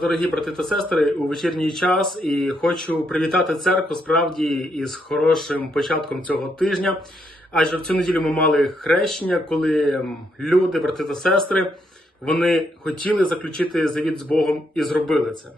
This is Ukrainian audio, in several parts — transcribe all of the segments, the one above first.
Дорогі брати та сестри, у вечірній час і хочу привітати церкву справді із хорошим початком цього тижня. Адже в цю неділю ми мали хрещення, коли люди, брати та сестри, вони хотіли заключити завіт з Богом і зробили це.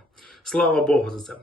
Слава Богу за це.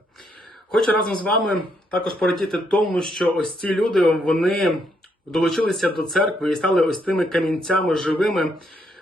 Хочу разом з вами також порадіти тому, що ось ці люди вони долучилися до церкви і стали ось тими камінцями живими,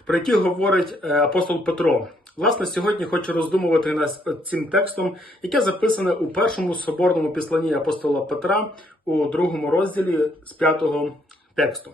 про які говорить е, апостол Петро. Власне, сьогодні хочу роздумувати над цим текстом, яке записане у першому соборному післанні апостола Петра у другому розділі з п'ятого тексту.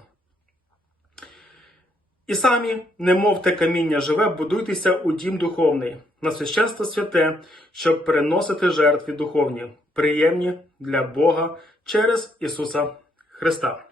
І самі, немов те каміння живе, будуйтеся у дім духовний, на священство святе, щоб переносити жертви духовні, приємні для Бога через Ісуса Христа.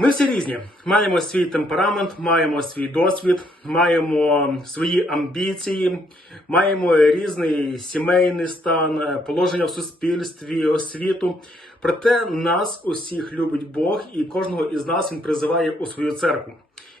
Ми всі різні. Маємо свій темперамент, маємо свій досвід, маємо свої амбіції, маємо різний сімейний стан, е, положення в суспільстві, освіту. Проте нас усіх любить Бог, і кожного із нас він призиває у свою церкву.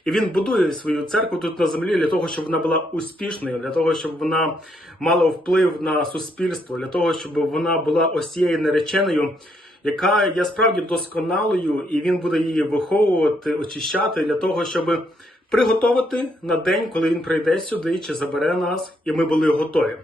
І він будує свою церкву тут на землі для того, щоб вона була успішною, для того, щоб вона мала вплив на суспільство, для того, щоб вона була ось цією нареченою, яка є справді досконалою, і він буде її виховувати, очищати для того, щоб приготувати на день, коли він прийде сюди чи забере нас, і ми були готові.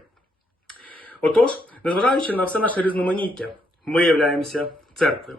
Отож, незважаючи на все наше різноманіття, ми являємося церквою.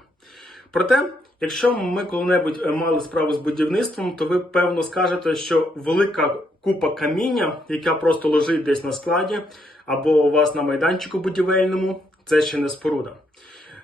Проте, якщо ми коли-небудь е, мали справу з будівництвом, то ви певно скажете, що велика купа каміння, яка просто лежить десь на складі, або у вас на майданчику будівельному, це ще не споруда.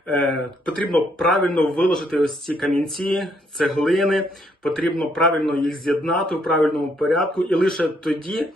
Е, потрібно правильно виложити ось ці камінці, цеглини, потрібно правильно їх з'єднати в правильному порядку, і лише тоді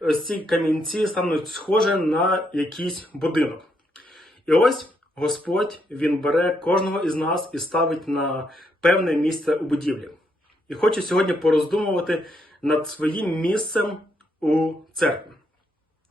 ось ці камінці стануть схожі на якийсь будинок. І ось Господь він бере кожного із нас і ставить на певне місце у будівлі. І хочу сьогодні пороздумувати над своїм місцем у церкві.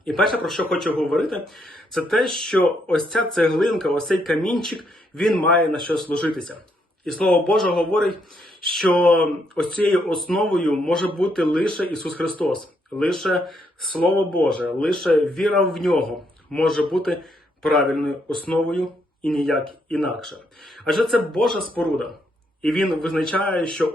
І перше, про що хочу говорити, це те, що ось ця цеглинка, ось цей камінчик, він має на що служитися. І слово Боже говорить, що ось цією основою може бути лише Ісус Христос, лише Слово Боже, лише віра в нього може бути правильною основою і ніяк інакше. Адже це Божа споруда, і Він визначає, що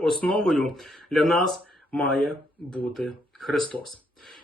основою для нас має бути Христос.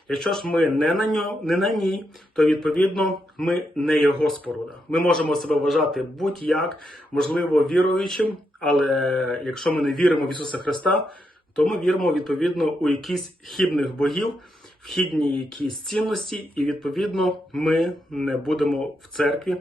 Якщо ж ми не на ньо, не на ній, то відповідно ми не його споруда. Ми можемо себе вважати будь-як, можливо, віруючим, але якщо ми не віримо в Ісуса Христа, то ми віримо відповідно у якісь хібних богів, в хідні якісь цінності, і відповідно ми не будемо в церкві,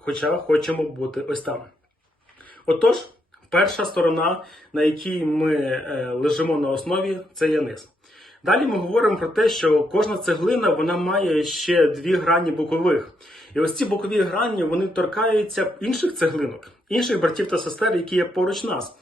хоча хочемо бути ось там. Отож, перша сторона, на якій ми е, лежимо на основі, це є. Далі ми говоримо про те, що кожна цеглина вона має ще дві грані бокових. І ось ці бокові грані вони торкаються інших цеглинок, інших братів та сестер, які є поруч нас.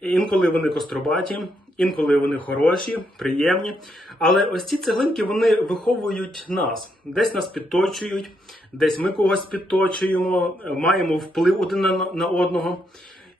Інколи вони кострубаті, інколи вони хороші, приємні. Але ось ці цеглинки вони виховують нас, десь нас підточують, десь ми когось підточуємо, маємо вплив один на, одного.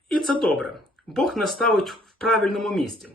І це добре. Бог нас ставить в правильному місці.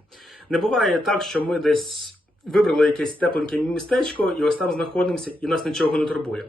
Не буває так, що ми десь вибрали якесь тепленьке містечко і ось там знаходимося, і нас нічого не турбує.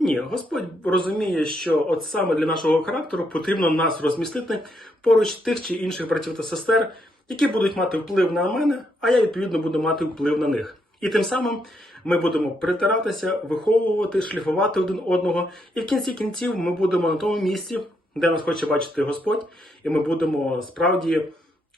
Ні, Господь розуміє, що от саме для нашого характеру потрібно нас розмістити поруч тих чи інших братів та сестер, які будуть мати вплив на мене, а я відповідно буду мати вплив на них. І тим самим ми будемо притиратися, виховувати, шліфувати один одного, і в кінці кінців ми будемо на тому місці, де нас хоче бачити Господь, і ми будемо справді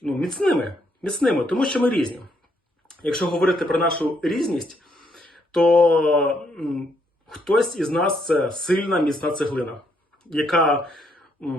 ну, міцними, міцними, тому що ми різні. Якщо говорити про нашу різність, то хтось із нас це сильна міцна цеглина, яка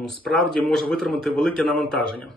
справді може витримати велике навантаження.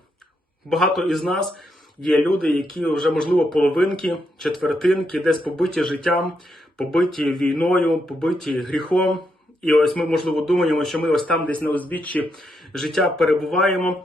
Багато із нас є люди, які вже, можливо, половинки, четвертинки, десь побиті життям, побиті війною, побиті гріхом. І ось ми, можливо, думаємо, що ми ось там десь на узбіччі життя перебуваємо,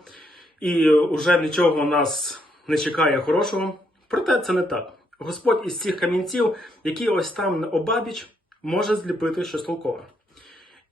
і вже нічого нас не чекає хорошого. Проте це не так. Господь із цих камінців, які ось там обабіч, може зліпити щось толкове.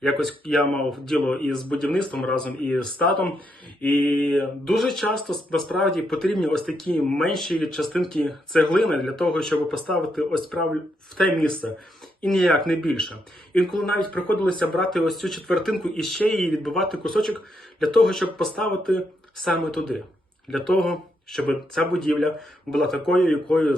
Якось я мав діло із будівництвом разом із татом, і дуже часто насправді потрібні ось такі менші частинки цеглини для того, щоб поставити ось прав в те місце, і ніяк не більше. Інколи навіть приходилося брати ось цю четвертинку і ще її відбивати кусочок для того, щоб поставити саме туди, для того, щоб ця будівля була такою, якою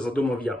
задумав я.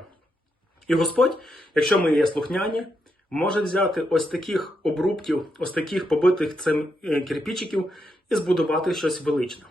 І Господь, якщо ми є слухняні, може взяти ось таких обрубків, ось таких побитих цим е, кирпичиків і збудувати щось величне.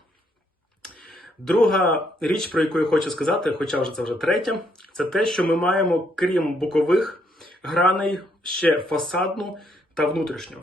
Друга річ, про яку я хочу сказати, хоча вже це вже третя, це те, що ми маємо, крім бокових граней, ще фасадну та внутрішню.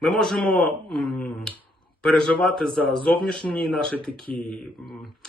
Ми можемо переживати за зовнішній наш такий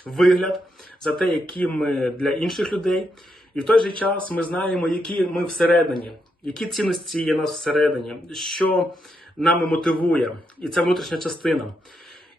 вигляд, за те, які ми для інших людей. І в той же час ми знаємо, які ми всередині, які цінності є нас всередині, що нами мотивує, і це внутрішня частина.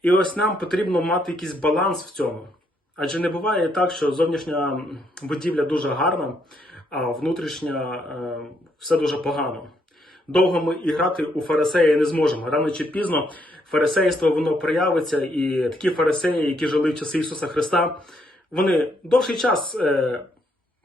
І ось нам потрібно мати якийсь баланс в цьому. Адже не буває так, що зовнішня будівля дуже гарна, а внутрішня е, все дуже погано. Довго ми і грати у фарисея не зможемо. Рано чи пізно фарисейство воно проявиться, і такі фарисеї, які жили в часи Ісуса Христа, вони довший час е,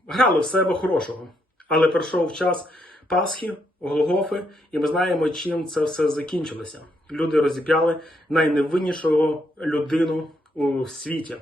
грали в себе хорошого. Але пройшов час Пасхи, Голгофи, і ми знаємо, чим це все закінчилося. Люди розіп'яли найневиннішого людину у світі,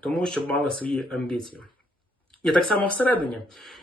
тому що мали свої амбіції. І так само всередині.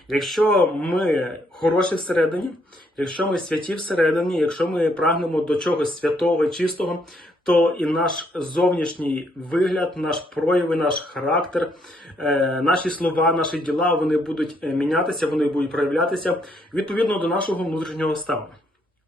Якщо ми хороші всередині, якщо ми святі всередині, якщо ми прагнемо до чогось святого і чистого, то і наш зовнішній вигляд, наш прояви, наш характер, е, наші слова, наші діла вони будуть е, мінятися, вони будуть проявлятися відповідно до нашого внутрішнього стану.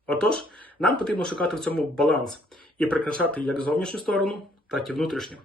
Отож, нам потрібно шукати в цьому баланс і прикрашати як зовнішню сторону, так і внутрішню.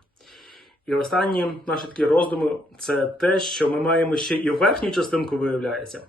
І останні наші такі роздуми це те, що ми маємо ще і верхню частинку виявляється.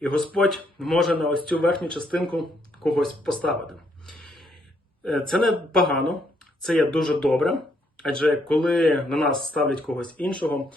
І Господь може на ось цю верхню частинку когось поставити. Е, Це не погано, це є дуже добре. Адже коли на нас ставлять когось іншого,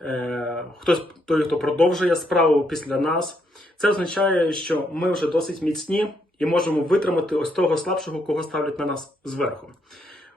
е, хтось той, хто продовжує справу після нас, це означає, що ми вже досить міцні і можемо витримати ось того слабшого, кого ставлять на нас зверху.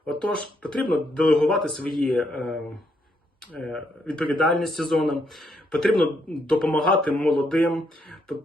Отож, потрібно делегувати свої е, е, відповідальності потрібно допомагати молодим,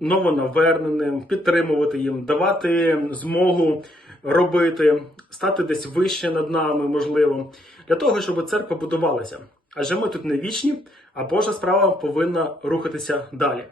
новонаверненим, підтримувати їм, давати змогу робити, стати десь вище над нами, можливо, для того, щоб церква будувалася. Адже ми тут не вічні, а Божа справа повинна рухатися далі.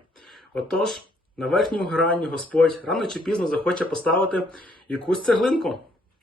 Отож, на верхню грані Господь рано чи пізно захоче поставити якусь цеглинку.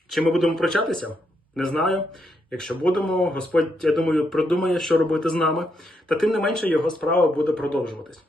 Чи ми будемо прощатися? Не знаю. Якщо будемо, Господь, я думаю, продумає, що робити з нами, та тим не менше його справа буде продовжуватись.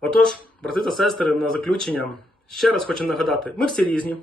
Отож, брати та сестри, на заключення ще раз хочу нагадати: ми всі різні,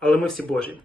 але ми всі Божі.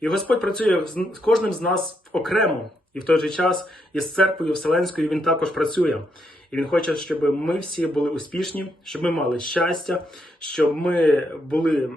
І Господь працює з кожним з нас окремо, і в той же час із церквою Вселенською він також працює. І він хоче, щоб ми всі були успішні, щоб ми мали щастя, щоб ми були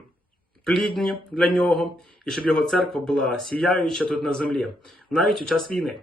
плідні для нього, і щоб його церква була сіяюча тут на землі, навіть у час війни.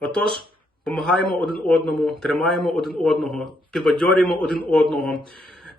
Отож, допомагаємо один одному, тримаємо один одного, підбадьорюємо один одного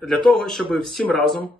для того, щоб всім разом,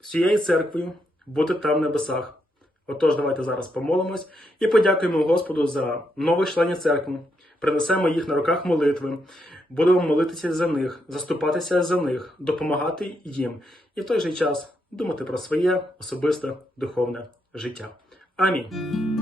всією церквою, бути там в небесах. Отож, давайте зараз помолимось і подякуємо Господу за нових членів церкви, принесемо їх на руках молитви, будемо молитися за них, заступатися за них, допомагати їм і в той же час думати про своє особисте духовне життя. Амінь.